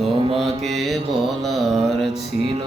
তোমাকে বলার ছিল।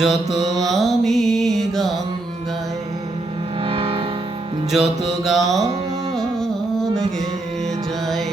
যত আমি গান গাই, যত গান গে যাই,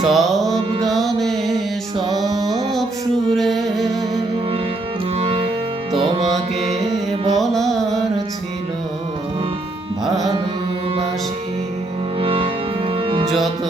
সব গানে সব সুরে তোমাকে বলার ছিল। ভালোবাসি যত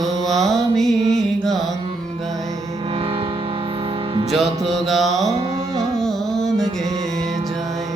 যত গান গে যায়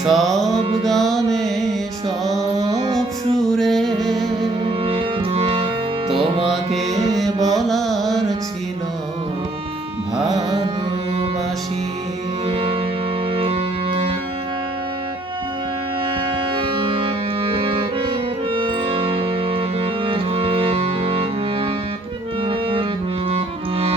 সব গানে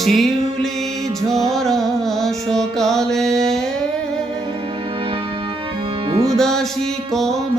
শিউলি ঝরা সকালে। উদাসী কোন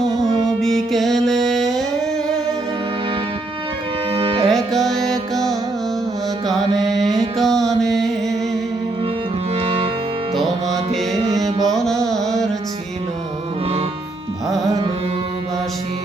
বিকেলে। একা একা কানে কানে তোমাকে বলার ছিল ভালোবাসি।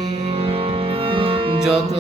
যত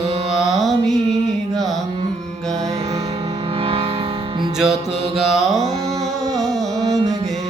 যত গান গে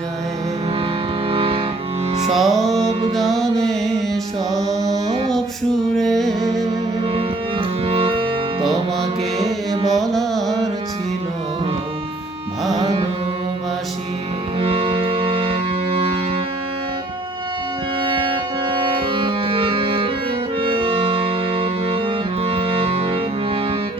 যায় সব গানে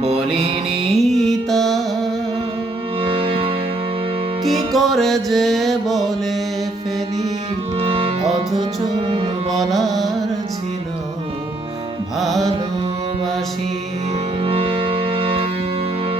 বলিনি তা। কি করে যে বলে ফেলি? অথচ বলার ছিল ভালোবাসি।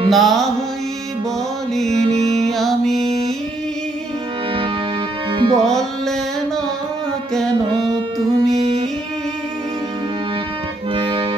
না হই বলিনি আমি। বললে না কেন তুমি?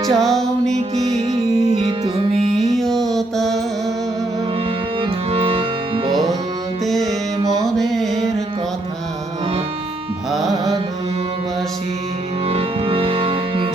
চাওনি কি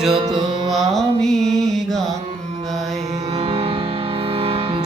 যত আমি গান গাই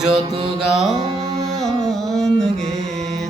যত গান গে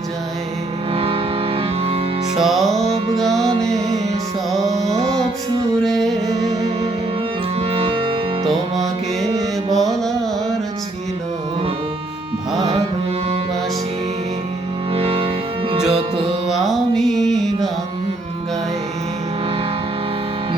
যায় সব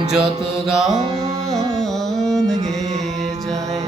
যত গান গে যায়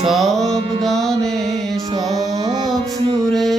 সব গানে সব সুরে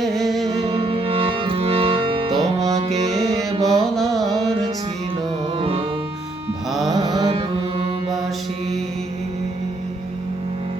তোমাকে বলা